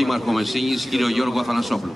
Δήμαρχο Μεσίνης, κύριο Γιώργο Αθανασόπουλο.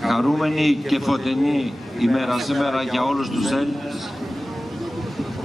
Χαρούμενη και φωτεινή ημέρα σήμερα για όλους τους Έλληνες.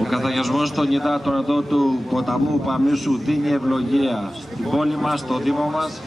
Ο καταγιασμός των υδάτων εδώ του ποταμού Παμίσου δίνει ευλογία στην πόλη μας, στο Δήμο μας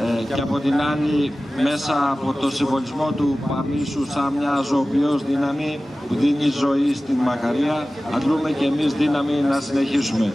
ε, και από την άλλη μέσα από το συμβολισμό του Παμίσου σαν μια ζωοποιός δύναμη που δίνει ζωή στην Μακαρία αντλούμε και εμείς δύναμη να συνεχίσουμε.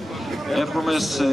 Εύχομαι σε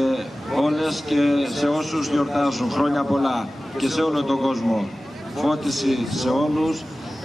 όλες και σε όσους γιορτάζουν χρόνια πολλά και σε όλο τον κόσμο φώτιση σε όλους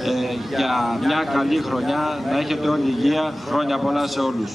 ε, για μια καλή χρονιά, να έχετε όλη υγεία, χρόνια πολλά σε όλους.